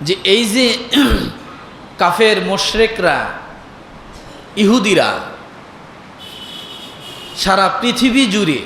যে এই যে কাফের মোশরেকরা, ইহুদিরা, সারা পৃথিবী জুড়ে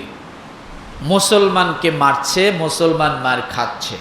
মুসলমানকে মারছে, মুসলমান মার খাচ্ছে।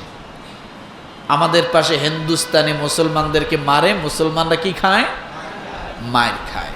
আমাদের পাশে হিন্দুস্তানি মুসলমানদেরকে মারে, মুসলমানরা কি খায়? মায়ের খায়।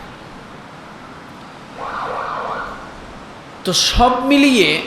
তো সব মিলিয়ে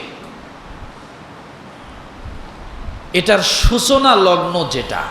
এটার সূচনা লগ্ন যেটা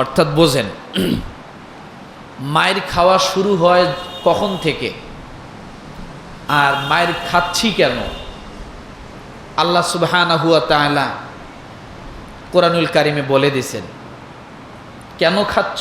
অর্থাৎ বোঝেন, মায়ের খাওয়া শুরু হয় কখন থেকে? আর মায়ের খাচ্ছি কেন? আল্লাহ সুবহানা হুয়া তাআলা কোরআনুল কারিমে বলে দিছেন কেন খাচ্ছ?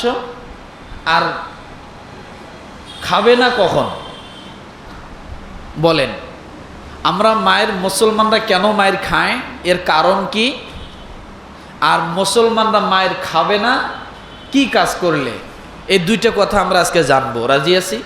আর খাবে না কখন? বলেন, আমরা মায়ের মুসলমানরা কেন মায়ের খায়? এর কারণ কি? আর মুসলমানরা মায়ের খাবে না কি কাজ করলে? এই দুইটা কথা আমরা আজকে জানব। রাজি আছি?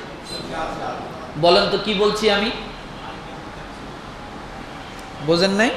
বলেন তো, কি বলছি আমি? বোঝেন নাই?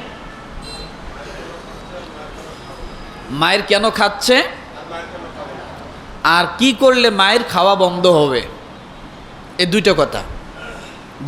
মায়ের কেন খাচ্ছে? আর কি করলে মায়ের খাওয়া বন্ধ হবে? এই দুইটা কথা।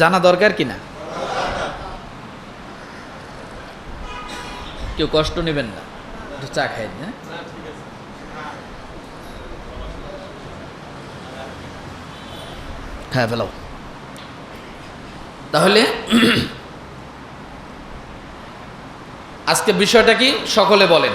জানা দরকার কি না? কেউ কষ্ট নেবেন না। চা খাই না হ্যাঁ ফেলাও। তাহলে আজকে বিষয়টা কি? সকলে বলেন।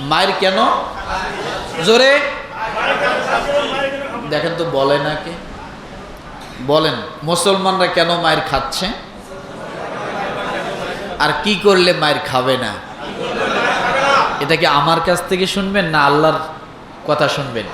মায়ের কেন? জোরে। দেখেন তো বলে না কে? বলেন, মুসলমানরা কেন মায়ের খাচ্ছে? আর কি করলে মায়ের খাবে না? এটা কি আমার কাছ থেকে শুনবেন না আল্লাহর কথা শুনবেন?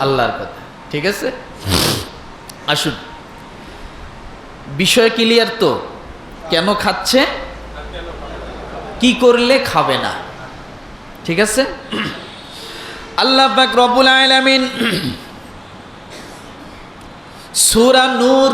আল্লাহর কথা। ঠিক আছে? আসুন। বিষয় ক্লিয়ার তো? কেন খাচ্ছে? কি করলে খাবে না? ঠিক আছে? আল্লাহ পাক রব্বুল আলামিন সূরা নূর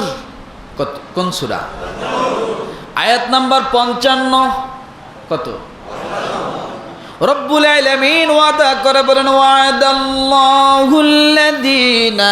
কত? কোন সুরা? আয়াত নাম্বার পঞ্চান্ন কত? রব্বুল আলামিন ওয়াদা করে বলেন ওয়াদাল্লাহুল্লাযীনা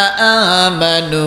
আমানু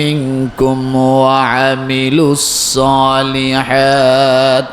মিনকুম ওয়া আমিলুস সালিহাত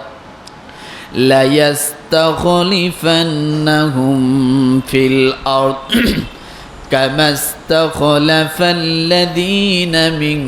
ليستخلفنهم في الأرض كما استخلف الذين من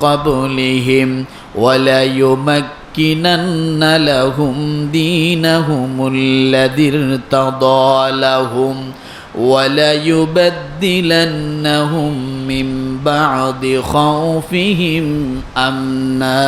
قبلهم وليمكنن لهم دينهم الذي ارتضى لهم وليبدلنهم من بعد خوفهم أمنا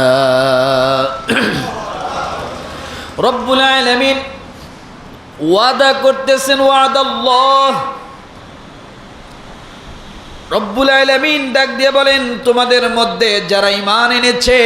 রব্বুল আলামিন ওয়াদা করতেছেন ওয়াদাল্লাহ রব্বুল আলামিন ডাক দিয়ে বলেন তোমাদের মধ্যে যারা ঈমান এনেছে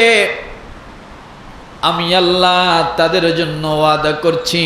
আমি আল্লাহ তাদের জন্য ওয়াদা করছি।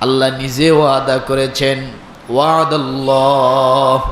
আল্লাহ নিজে ওয়াদা করেছেন, ওয়াদাল্লাহ।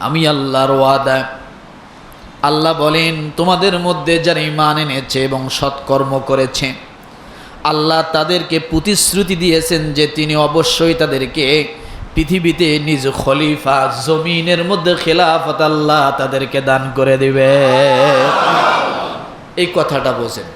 আমি আল্লাহর ওয়াদা। আল্লাহ বলেন, তোমাদের মধ্যে যারা ইমান এনেছে এবং সৎকর্ম করেছে, আল্লাহ তাদেরকে প্রতিশ্রুতি দিয়েছেন যে তিনি অবশ্যই তাদেরকে পৃথিবীতে নিজ খলিফা জমিনের মধ্যে খেলাফত আল্লাহ তাদেরকে দান করে দিবে। এই কথাটা বোঝেন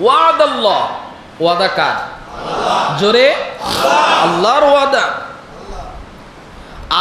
ওয়াদ আল্লাহ ওয়াদা কার? জোরে। আল্লাহর ওয়াদা।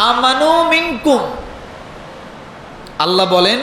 আমানু মিনকুম। আল্লাহ বলেন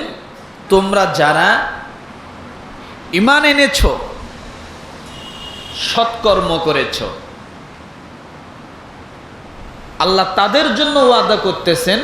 তোমরা যারা ইমান এনেছ সৎকর্ম করেছ আল্লাহ তাদের জন্য ওয়াদা করতেছেন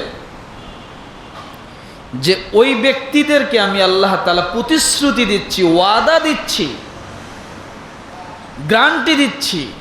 যে ওই ব্যক্তিদেরকে আমি আল্লাহ তালা প্রতিশ্রুতি দিচ্ছি, ওয়াদা দিচ্ছি, গ্রান্টি দিচ্ছি,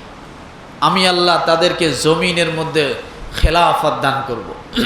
আমি আল্লাহ তাদেরকে জমিনের মধ্যে খেলাফত দান করব।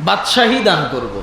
বাদশাহী দান করব।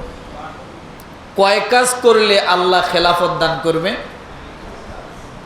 কয় কাজ করলে আল্লাহ খেলাফত দান করবে?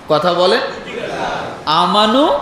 কথা বলে আমানু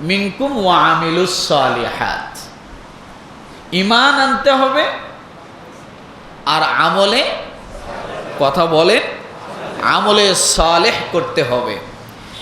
মিনকুম ওয়া আমিলুস সালিহাত। ইমান আনতে হবে আর আমলে কথা বলেন, আমলে সালেহ করতে হবে।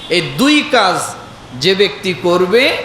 এই দুই কাজ যে ব্যক্তি করবে,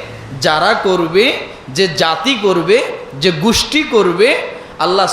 যারা করবে, যে জাতি করবে, যে গোষ্ঠী করবে, আল্লাহ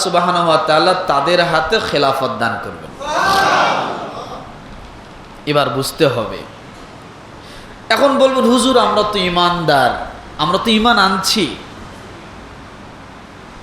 তাআলা তাদের হাতে খেলাফত দান করবেন। এবার বুঝতে হবে। এখন বলবেন, হুজুর, আমরা তো ইমানদার আমরা তো ইমান আনছি।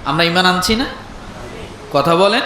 আমরা ইমান আনছি না? কথা বলেন।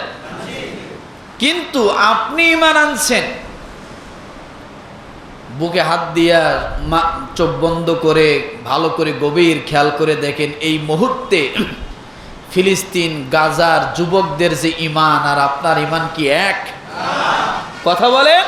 কিন্তু আপনি ইমান আনছেন। বুকে হাত দিয়া চোখ বন্ধ করে, ভালো করে গভীর খেয়াল করে দেখেন, এই মুহূর্তে ফিলিস্তিন, গাজার যুবকদের যে ইমান আর আপনার ইমান কি এক? কথা বলেন।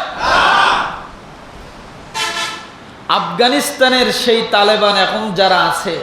আফগানিস্তানের সেই তালেবান এখন যারা আছে,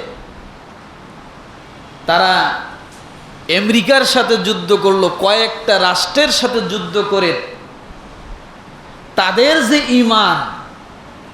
তারা আমেরিকার সাথে যুদ্ধ করল, কয়েকটা রাষ্ট্রের সাথে যুদ্ধ করে। তাদের যে ইমান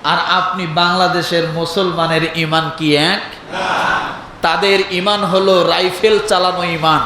আর আপনি বাংলাদেশের মুসলমানের ইমান কি এক? তাদের ইমান হলো রাইফেল চালানো ইমান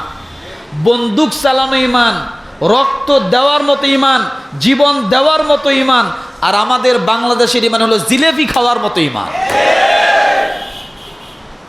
বন্দুক চালানো ইমান রক্ত দেওয়ার মতো ইমান জীবন দেওয়ার মতো ইমান আর আমাদের বাংলাদেশের ইমান হলো জিলেপি খাওয়ার মতো ইমান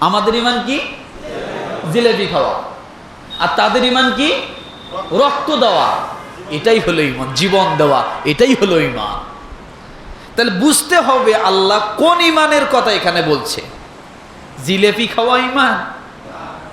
আমাদের ইমান কি? জিলেপি খাওয়া। আর তাদের ইমান কি? রক্ত দেওয়া। এটাই হলো ইমান, জীবন দেওয়া। এটাই হলো ইমান। তাহলে বুঝতে হবে আল্লাহ কোন ইমানের কথা এখানে বলছে। জিলেপি খাওয়া ইমান?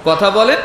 কথা বলেন।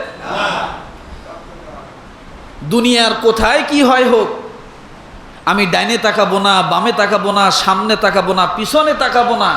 দুনিয়ার কোথায় কি হয় হোক, আমি ডাইনে তাকাবো না, বামে তাকাবো না, সামনে তাকাবো না, পিছনে তাকাবো না।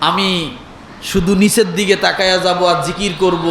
আমি শুধু নিচের দিকে তাকায়া যাব আর জিকির করব।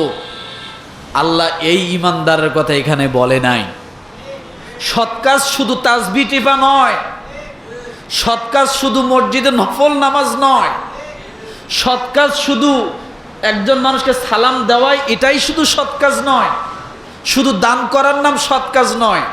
আল্লাহ এই ইমানদারের কথা এখানে বলে নাই। সৎ কাজ শুধু তাজবি টিপা নয়, সৎ কাজ শুধু মসজিদে নফল নামাজ নয়, সৎ কাজ শুধু একজন মানুষকে সালাম দেওয়াই এটাই শুধু সৎ কাজ নয়, শুধু দান করার নাম সৎ কাজ নয়।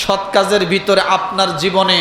সৎ কাজের ভিতরে আপনার জীবনে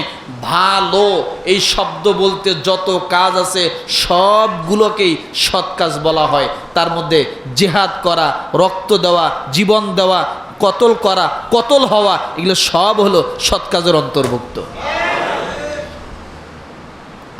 ভালো এই শব্দ বলতে যত কাজ আছে সবগুলোকেই সৎ কাজ বলা হয়। তার মধ্যে জেহাদ করা, রক্ত দেওয়া, জীবন দেওয়া, কতল করা, কতল হওয়া, এগুলো সব হলো সৎ কাজের অন্তর্ভুক্ত।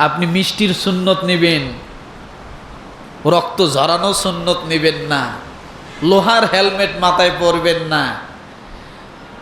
আপনি মিষ্টির সুন্নত নেবেন, রক্ত ঝরানো সুন্নত নেবেন না, লোহার হেলমেট মাথায় পরবেন না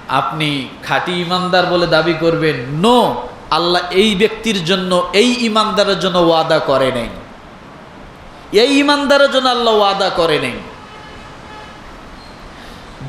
আপনি খাঁটি ইমানদার বলে দাবি করবেন, নো, আল্লাহ এই ব্যক্তির জন্য, এই ইমানদারের জন্য ওয়াদা করে নেই। এই ইমানদারের জন্য আল্লাহ ওয়াদা করে নেই।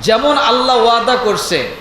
যেমন আল্লাহ ওয়াদা করছে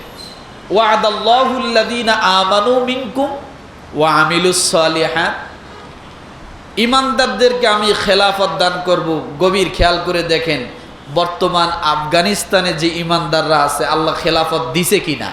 ইমানদারদেরকে আমি খেলাফত দান করব, গভীর খেয়াল করে দেখেন বর্তমান আফগানিস্তানে যে ইমানদাররা আছে, আল্লাহ খেলাফত দিছে কিনা?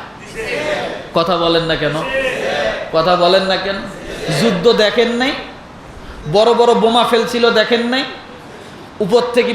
কথা বলেন না কেন? কথা বলেন না কেন? যুদ্ধ দেখেন নাই? বড় বড় বোমা ফেলছিল দেখেন নাই? উপর থেকে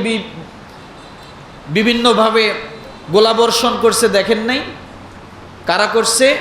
বিভিন্নভাবে গোলাবর্ষণ করছে দেখেন নাই? কারা করছে?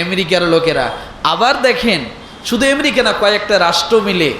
আমেরিকার লোকেরা। আবার দেখেন, শুধু আমেরিকা না, কয়েকটা রাষ্ট্র মিলে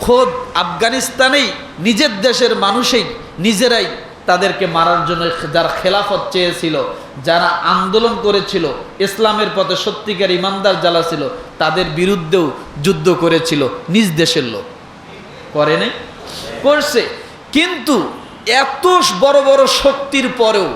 খোদ আফগানিস্তানেই নিজের দেশের মানুষই নিজেরাই তাদেরকে মারার জন্য যারা খেলাফত চেয়েছিল, যারা আন্দোলন করেছিল, ইসলামের পথে সত্যিকার ইমানদার জ্বালা ছিল, তাদের বিরুদ্ধেও যুদ্ধ করেছিল, নিজ দেশের লোক। করে নাই? করছে। কিন্তু এত বড় বড় শক্তির পরেও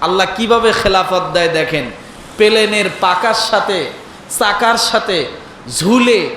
আল্লাহ কীভাবে খেলাফত দেয় দেখেন? প্লেনের পাকার সাথে, চাকার সাথে ঝুলে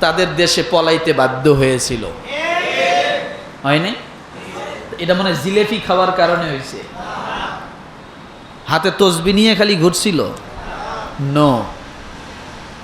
তাদের দেশে পলাইতে বাধ্য হয়েছিল। হয়নি? এটা মানে জিলেপি খাওয়ার কারণে হয়েছে। হাতে তসবি নিয়ে খালি ঘুরছিল। নো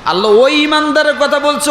আল্লাহ ওই ইমানদারের কথা বলছে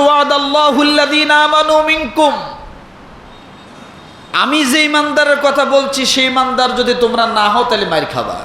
আমি যে ইমানদারের কথা বলছি, সেই ইমানদার যদি তোমরা না হও, তাহলে মার খাবা।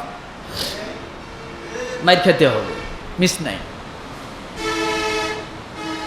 মার খেতে হবে, মিস নাই।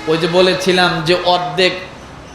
ওই যে বলেছিলাম যে অর্ধেক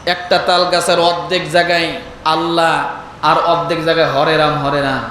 একটা তাল গাছের অর্ধেক জায়গায় আল্লাহ আর অর্ধেক জায়গায় হরে রাম হরে রাম।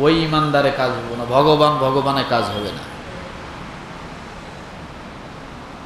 ওই ইমানদারে কাজ হবে না, ভগবান ভগবানের কাজ হবে না।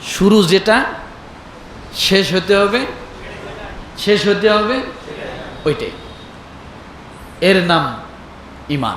শুরু যেটা, শেষ হতে হবে, শেষ হতে হবে ওইটাই। এর নাম ইমান।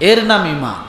এর নাম ইমান।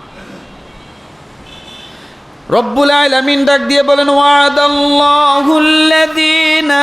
রব্বুল আলামিন ডাক দিয়ে বলেন ওয়াদাল্লাহুল্লাযীনা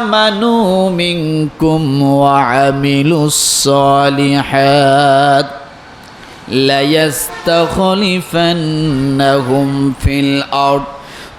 আমানু ওয়া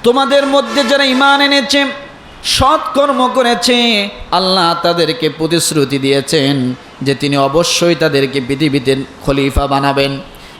তোমাদের মধ্যে যারা ঈমান এনেছে সৎকর্ম করেছে, আল্লাহ তাদেরকে প্রতিশ্রুতি দিয়েছেন যে তিনি অবশ্যই তাদেরকে পৃথিবীতে খলিফা বানাবেন।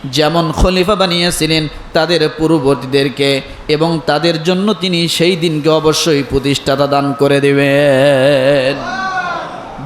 যেমন খলিফা বানিয়েছিলেন তাদের পূর্ববর্তীদেরকে এবং তাদের জন্য তিনি সেই দিনকে অবশ্যই প্রতিষ্ঠাতা দান করে দেবেন।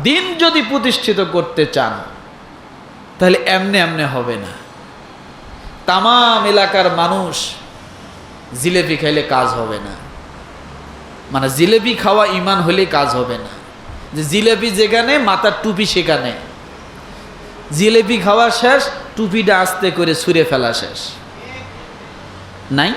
দিন যদি প্রতিষ্ঠিত করতে চান, তাহলে এমনে এমনে হবে না। তাম এলাকার মানুষ জিলেপি খাইলে কাজ হবে না। মানে জিলেপি খাওয়া ইমান হলে কাজ হবে না। যে জিলেপি যেখানে, মাথার টুপি সেখানে। জিলেপি খাওয়া শেষ টুপিটা আস্তে করে ছুঁড়ে ফেলা শেষ। নাই?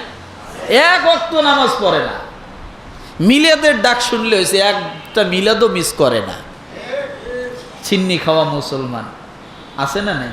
এক অক্ত নামাজ পড়ে না। মিলাদের ডাক শুনলে হয়েছে, একটা মিলাদও মিস করে না। ছিন্নি খাওয়া মুসলমান। আছে না নাই?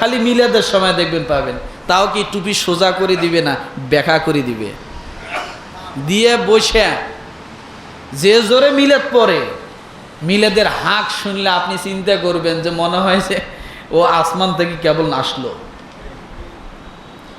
খালি মিলাদের সময় দেখবেন পাবেন। তাও কি টুপি সোজা করে দিবে না ব্যাখ্যা করে দিবে? দিয়ে বসে। যে জোরে মিলাদ পরে মিলাদের হাঁক শুনলে আপনি চিন্তা করবেন যে মনে হয় যে ও আসমান থেকে কেবল আসলো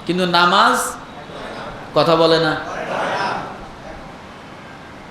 কিন্তু নামাজ কথা বলে না।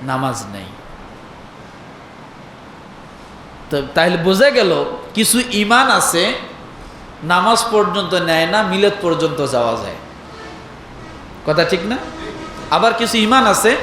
নামাজ নেই। তো তাহলে বোঝা গেল কিছু ইমান আছে, নামাজ পর্যন্ত নেয় না, মিলাদ পর্যন্ত যাওয়া যায়। কথা ঠিক না? আবার কিছু ইমান আছে,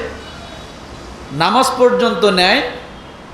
নামাজ পর্যন্ত নেয়,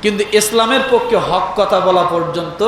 কিন্তু ইসলামের পক্ষে হক কথা বলা পর্যন্ত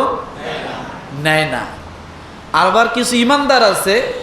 নেয় না। আবার কিছু ইমানদার আছে,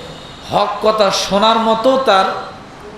হক কথা শোনার মতো তার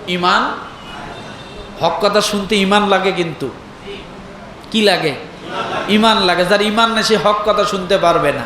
ইমান, হক কথা শুনতে ইমান লাগে কিন্তু। কি লাগে? ইমান লাগে। যার ইমান নেই, সে হক কথা শুনতে পারবে না।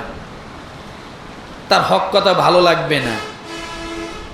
তার হক কথা ভালো লাগবে না।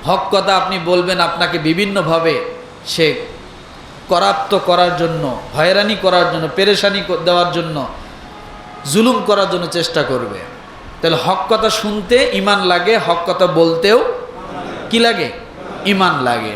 হক কথা আপনি বলবেন আপনাকে বিভিন্নভাবে সে করাপ্ত করার জন্য, হয়রানি করার জন্য, পেরেশানি দেওয়ার জন্য, জুলুম করার জন্য চেষ্টা করবে। তাহলে হক কথা শুনতে ইমান লাগে, হক কথা বলতেও কি লাগে ইমান লাগে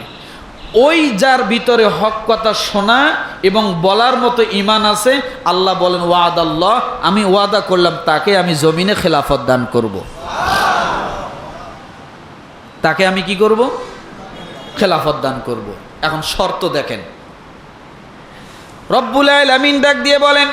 ওই যার ভিতরে হক কথা শোনা এবং বলার মতো ইমান আছে, আল্লাহ বলেন ওয়াদ আল্লাহ আমি ওয়াদা করলাম তাকে আমি জমিনে খেলাফত দান করব। তাকে আমি কি করব খেলাফত দান করব। এখন শর্ত দেখেন রব্বুল আলামিন ডাক দিয়ে বলেন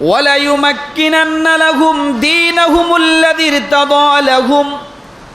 ولا يمكنن لهم دينهم الذي ارتضى لهم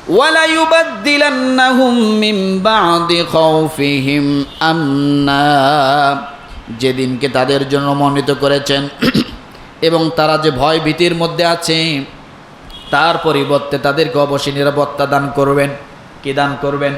ولا يبدلنهم من بعد خوفهم امنا যেদিনকে তাদের জন্য মনোনীত করেছেন এবং তারা যে ভয় ভীতির মধ্যে আছে তার পরিবর্তে তাদেরকে অবশ্যই নিরাপত্তা দান করবেন কি দান করবেন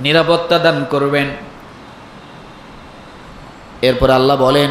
নিরাপত্তা দান করবেন এরপর আল্লাহ বলেন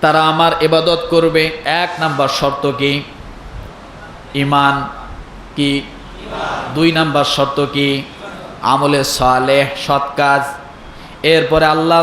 তারা আমার এবাদত করবে। এক নাম্বার শর্ত কি? ইমান কি? দুই নাম্বার শর্ত কি? আমলে সালেহ, সৎ কাজ। এরপরে আল্লাহ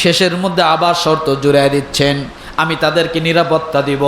শেষের মধ্যে আবার শর্ত জুড়ে দিচ্ছেন, আমি তাদেরকে নিরাপত্তা দিব,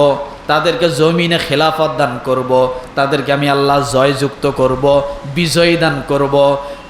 তাদেরকে জমিনে খেলাফত দান করব, তাদেরকে আমি আল্লাহ জয়যুক্ত করব, বিজয়ী দান করব।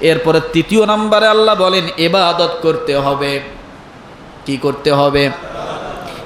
এরপরে তৃতীয় নাম্বারে আল্লাহ বলেন এবাদত করতে হবে। কি করতে হবে?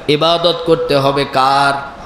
ইবাদত করতে হবে কার?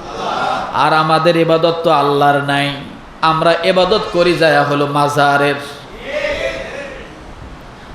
আর আমাদের ইবাদত তো আল্লাহর নাই। আমরা এবাদত করি যায় হলো মাজারের।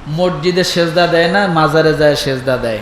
মসজিদে সেজদা দেয় না, মাজারে যায় সেজদা দেয়।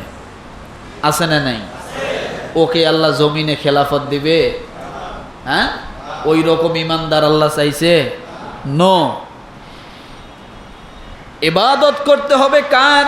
আছে না নাই? ওকে আল্লাহ জমিনে খেলাফত দিবে? হ্যাঁ? ওই রকম ইমানদার আল্লাহ চাইছে? নো। এবাদত করতে হবে কার?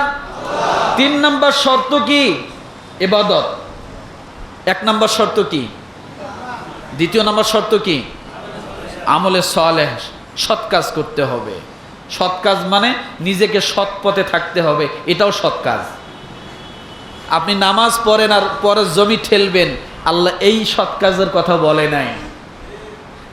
তিন নম্বর শর্ত কি? এবাদত এক নম্বর শর্ত কি? দ্বিতীয় নম্বর শর্ত কি? আমলে সলেহ, সৎ কাজ করতে হবে। সৎ কাজ মানে নিজেকে সৎ পথে থাকতে হবে, এটাও সৎ কাজ। আপনি নামাজ পড়েন আর পরে জমি ঠেলবেন, আল্লাহ এই সৎ কাজের কথা বলে নাই।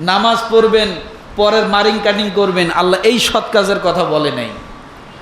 নামাজ পড়বেন, পরের মারিং কাটিং করবেন, আল্লাহ এই সৎ কাজের কথা বলে নাই।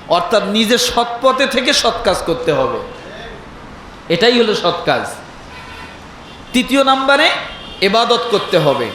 অর্থাৎ নিজের সৎ পথে থেকে সৎ কাজ করতে হবে। এটাই হলো সৎ কাজ। তৃতীয় নাম্বারে এবাদত করতে হবে।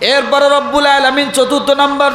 এরপরে রব্বুল আলমিন চতুর্থ নাম্বার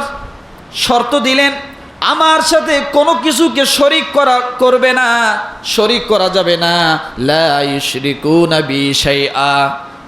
শর্ত দিলেন, আমার সাথে কোনো কিছুকে শরিক করা, করবে না, শরিক করা যাবে না।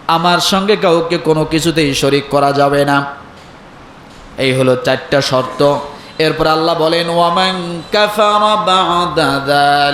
আমার সঙ্গে কাউকে কোনো কিছুতেই শরিক করা যাবে না। এই হলো চারটা শর্ত। এরপর আল্লাহ বলেন, ওয়ামান কাফারা বাদা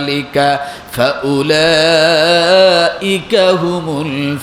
ফাউলাইকা হুমুল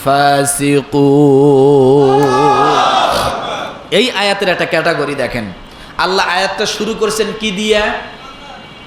এই আয়াতের একটা ক্যাটাগরি দেখেন। আল্লাহ আয়াতটা শুরু করছেন কি দিয়া?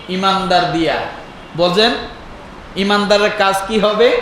ইমানদার দিয়া। বলছেন, ইমানদারের কাজ কি হবে?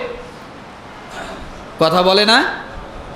কথা বলে না,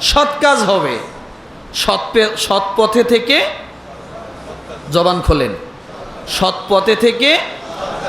সৎ কাজ হবে। সৎ সৎ পথে থেকে জবান খোলেন। সৎ পথে থেকে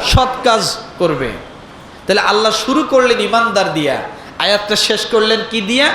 সৎ কাজ করবে। তাহলে আল্লাহ শুরু করলেন ইমানদার দিয়া। আয়াতটা শেষ করলেন কি দিয়া?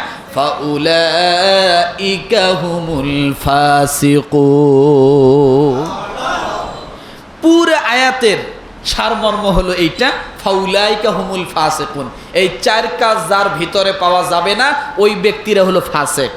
পুরো আয়াতের সারমর্ম হলো এইটা, ফাউলাইকা হুমুল ফাসেকুন। এই চার কাজ যার ভিতরে পাওয়া যাবে না, ওই ব্যক্তিরা হলো ফাসেক।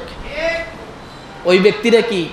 ওই ব্যক্তিরা কি?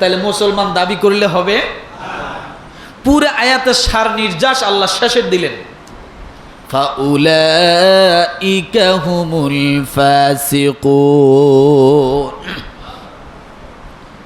তাহলে মুসলমান দাবি করলে হবে পুরো আয়াতের সার নির্যাস আল্লাহ শেষের দিলেন।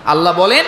আল্লাহ বলেন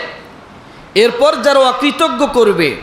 এরপর যারা অকৃতজ্ঞ করবে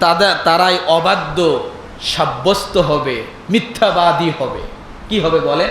তাদের তারাই অবাধ্য সাব্যস্ত হবে মিথ্যাবাদী হবে। কি হবে বলেন?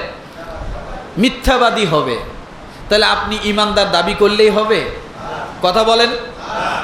মিথ্যাবাদী হবে। তাহলে আপনি ইমানদার দাবি করলেই হবে? কথা বলেন।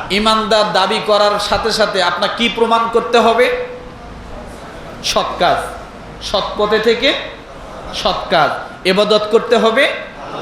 ইমানদার দাবি করার সাথে সাথে আপনার কি প্রমাণ করতে হবে? সৎ কাজ। সৎ পথে থেকে সৎ কাজ। এবাদত করতে হবে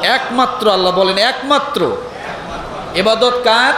একমাত্র আল্লাহ। বলেন একমাত্র। এবাদত কার?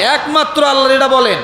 একমাত্র আল্লাহর। এটা বলেন।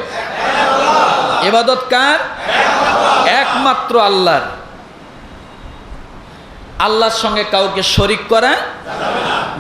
এবাদত কার? একমাত্র আল্লাহর। আল্লাহর সঙ্গে কাউকে শরিক করা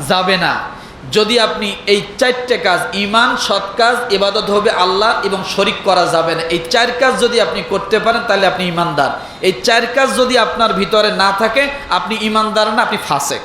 যাবে না। যদি আপনি এই চারটে কাজ ইমান সৎ কাজ এবাদত হবে আল্লাহ এবং শরিক করা যাবে না। এই চার কাজ যদি আপনি করতে পারেন, তাহলে আপনি ইমানদার এই চার কাজ যদি আপনার ভিতরে না থাকে, আপনি ইমানদার না, আপনি ফাসেক।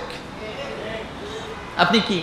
আপনি কি?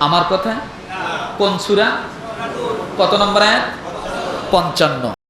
আমার কথা? কোন সুরা? কত নম্বর আয়াত? পঞ্চান্ন।